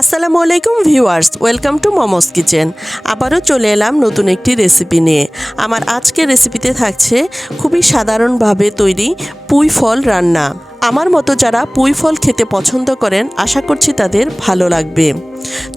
আসসালামু আলাইকুম viewers, welcome to momos kitchen. আবারও চলে এলাম নতুন একটি রেসিপি নিয়ে। আমার আজকের রেসিপিতে থাকছে খুবই সাধারণভাবে তৈরি পুঁই ফল রান্না। আমার মতো যারা পুঁই ফল খেতে পছন্দ করেন, আশা করছি তাদের ভালো লাগবে।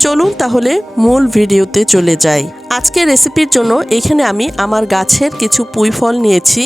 চলুন তাহলে মূল ভিডিওতে চলে যাই। আজকের রেসিপির জন্য এখানে আমি আমার গাছের কিছু পুঁই ফল নিয়েছি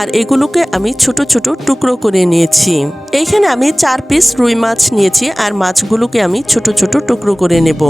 আর এগুলোকে আমি ছোট ছোট টুকরো করে নিয়েছি। এইখানে আমি চার পিস রুই মাছ নিয়েছি আর মাছগুলোকে আমি ছোট ছোট টুকরো করে নেব।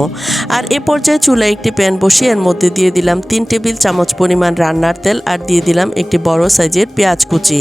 আর এ পর্যায়ে চুলায় একটি প্যান বসিয়ে এর মধ্যে দিয়ে দিলাম তিন টেবিল চামচ পরিমাণ রান্নার তেল আর দিয়ে দিলাম একটি বড় সাইজের পেঁয়াজ কুচি।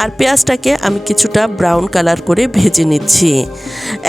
আর পেঁয়াজটাকে আমি কিছুটা ব্রাউন কালার করে ভেজে নিচ্ছি।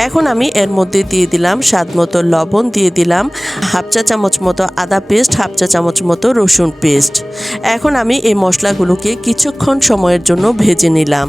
এখন আমি এর মধ্যে দিয়ে দিলাম স্বাদ মতো লবণ, দিয়ে দিলাম হাফ চা চামচ মতো আদা পেস্ট হাফ চা চামচ মতো রসুন পেস্ট। এখন আমি এই মশলাগুলোকে কিছুক্ষণ সময়ের জন্য ভেজে নিলাম।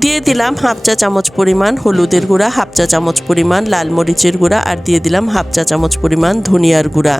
দিয়ে দিলাম হাফ চা চামচ পরিমাণ হলুদের গুঁড়া, হাফ চা চামচ পরিমাণ লাল মরিচের গুঁড়া আর দিয়ে দিলাম হাফ চা চামচ পরিমাণ ধনিয়ার গুঁড়া।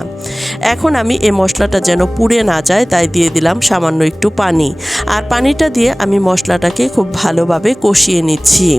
এখন আমি এই মশলাটা যেন পুড়ে না যায়, তাই দিয়ে দিলাম সামান্য একটু পানি। আর পানিটা দিয়ে আমি মশলাটাকে খুব ভালোভাবে কষিয়ে নিচ্ছি।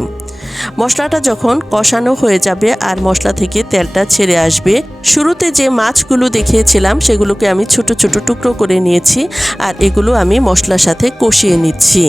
মশলাটা যখন কষানো হয়ে যাবে আর মশলা থেকে তেলটা ছেড়ে আসবে, শুরুতে যে মাছগুলো দেখিয়েছিলাম সেগুলোকে আমি ছোট ছোট টুকরো করে নিয়েছি আর এগুলো আমি মশলার সাথে কষিয়ে নিচ্ছি।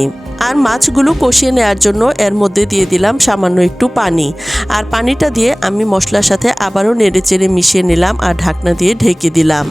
আর মাছগুলো কষিয়ে নেওয়ার জন্য এর মধ্যে দিয়ে দিলাম সামান্য একটু পানি। আর পানিটা দিয়ে আমি মশলার সাথে আবারও নেড়ে চেড়ে মিশিয়ে নিলাম আর ঢাকনা দিয়ে ঢেকে দিলাম।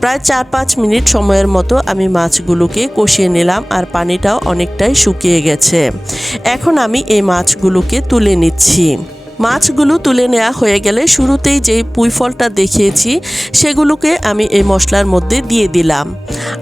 প্রায় চার পাঁচ মিনিট সময়ের মতো আমি মাছগুলোকে কষিয়ে নিলাম আর পানিটাও অনেকটাই শুকিয়ে গেছে। এখন আমি এই মাছগুলোকে তুলে নিচ্ছি। মাছগুলো তুলে নেওয়া হয়ে গেলে শুরুতেই যে পুঁই ফলটা দেখিয়েছি, সেগুলোকে আমি এই মশলার মধ্যে দিয়ে দিলাম।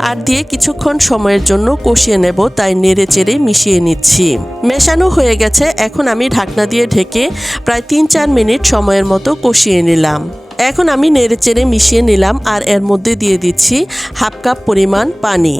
আর দিয়ে কিছুক্ষণ সময়ের জন্য কষিয়ে নেব, তাই নেড়ে চেড়ে মিশিয়ে নিচ্ছি। মেশানো হয়ে গেছে, এখন আমি ঢাকনা দিয়ে ঢেকে প্রায় তিন চার মিনিট সময়ের মতো কষিয়ে নিলাম। এখন আমি নেড়ে চেড়ে মিশিয়ে নিলাম আর এর মধ্যে দিয়ে দিচ্ছি হাফ কাপ পরিমাণ পানি।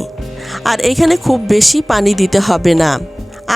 আর এখানে খুব বেশি পানি দিতে হবে না।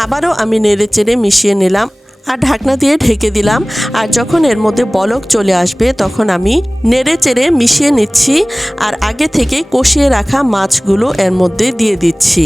আবারও আমি নেড়ে চেড়ে মিশিয়ে নিলাম আর ঢাকনা দিয়ে ঢেকে দিলাম। আর যখন এর মধ্যে বলক চলে আসবে, তখন আমি নেড়ে চেড়ে মিশিয়ে নিচ্ছি আর আগে থেকে কষিয়ে রাখা মাছগুলো এর মধ্যে দিয়ে দিচ্ছি।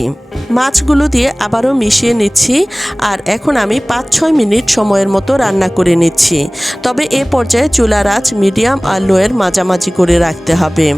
মাছগুলো দিয়ে আবারও মিশিয়ে নিচ্ছি আর এখন আমি পাঁচ ছয় মিনিট সময়ের মতো রান্না করে নিচ্ছি। তবে এ পর্যায়ে চুলার আঁচ মিডিয়াম আর লোয়ের মাঝামাঝি করে রাখতে হবে।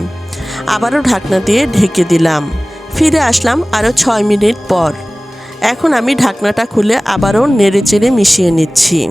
আবারও ঢাকনা দিয়ে ঢেকে দিলাম। ফিরে আসলাম আরও ছয় মিনিট পর। এখন আমি ঢাকনাটা খুলে আবারও নেড়ে চেড়ে মিশিয়ে নিচ্ছি।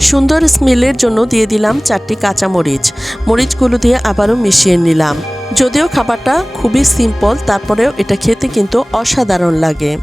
সুন্দর স্মেলের জন্য দিয়ে দিলাম চারটি কাঁচামরিচ। মরিচগুলো দিয়ে আবারও মিশিয়ে নিলাম। যদিও খাবারটা খুবই সিম্পল, তারপরেও এটা খেতে কিন্তু অসাধারণ লাগে।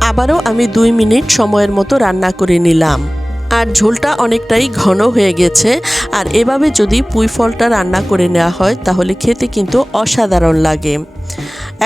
আবারও আমি দুই মিনিট সময়ের মতো রান্না করে নিলাম। আর ঝোলটা অনেকটাই ঘন হয়ে গেছে, আর এভাবে যদি পুঁই ফলটা রান্না করে নেওয়া হয়, তাহলে খেতে কিন্তু অসাধারণ লাগে।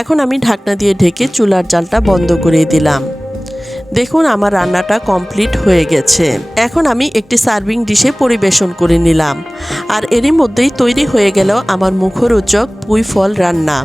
এখন আমি ঢাকনা দিয়ে ঢেকে চুলার জালটা বন্ধ করে দিলাম। দেখুন আমার রান্নাটা কমপ্লিট হয়ে গেছে। এখন আমি একটি সার্ভিং ডিশে পরিবেশন করে নিলাম। আর এরই মধ্যেই তৈরি হয়ে গেল আমার মুখরোচক পুঁই ফল রান্না।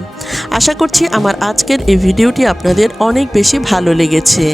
আশা করছি আমার আজকের এই ভিডিওটি আপনাদের অনেক বেশি ভালো লেগেছে।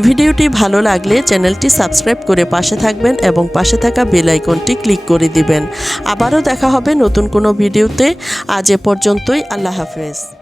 ভিডিওটি ভালো লাগলে চ্যানেলটি সাবস্ক্রাইব করে পাশে থাকবেন এবং পাশে থাকা বেল আইকনটি ক্লিক করে দিবেন। আবারও দেখা হবে নতুন কোনো ভিডিওতে। আজ এ পর্যন্তই, আল্লাহ হাফেজ।